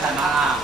干嘛啦？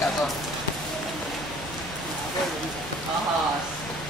加钟。好好，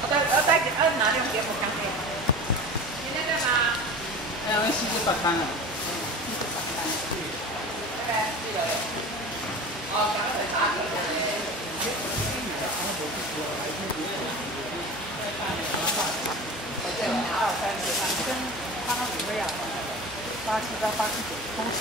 我带我带我拿两件我讲的。现在干嘛？哎，我洗洗白干了。洗洗白干。对。对对对。哦，刚才打的。对，二三四，反正他那里边呀，八七八八七九都长，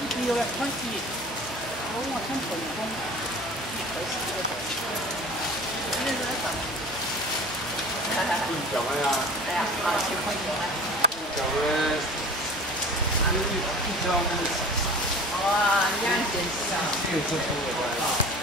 一比有点宽细，我我从本宫一开始这个，那是什么？哈哈哈。讲呀。哎呀，好，请欢迎来。讲的，一一张。哇，你看真是啊。这个是我。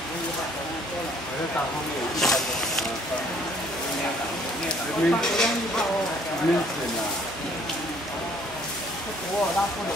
好像大方面有一百多，嗯，没没钱呐，不多，那不了。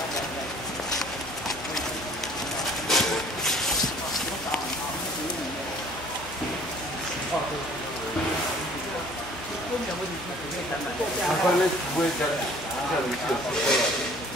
他可能不会叫叫你去，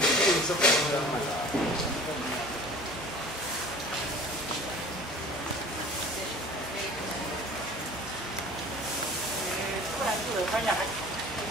就是不会买。看一下还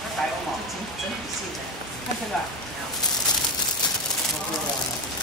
还白了吗？真真不细的，看这个。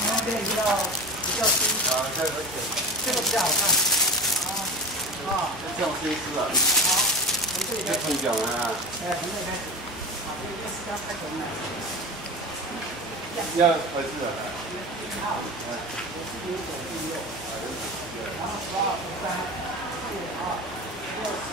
那边比较比较新。啊，这个这个比较好看。啊啊。这样黑丝啊。好，从这里开始。啊。哎，从这里开始。啊，这个是要开头的。要合适的。一号。哎。我是有左右右。然后十二、十三、十五、二、六十。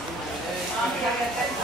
啊，这个在哪？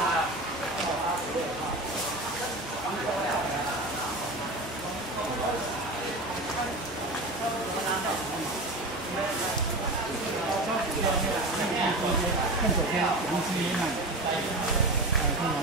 看左边，杨子怡那里。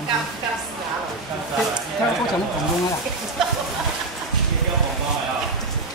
干干死啊！他不讲广东啊。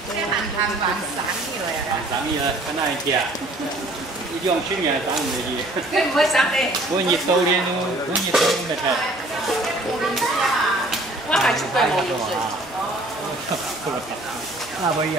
这喊喊玩生意了呀？玩生意了，看哪一家？一样去年上的去。跟唔会上的。我热到呢，我热到咁嘅睇。我还去拜我五岁。那不一样。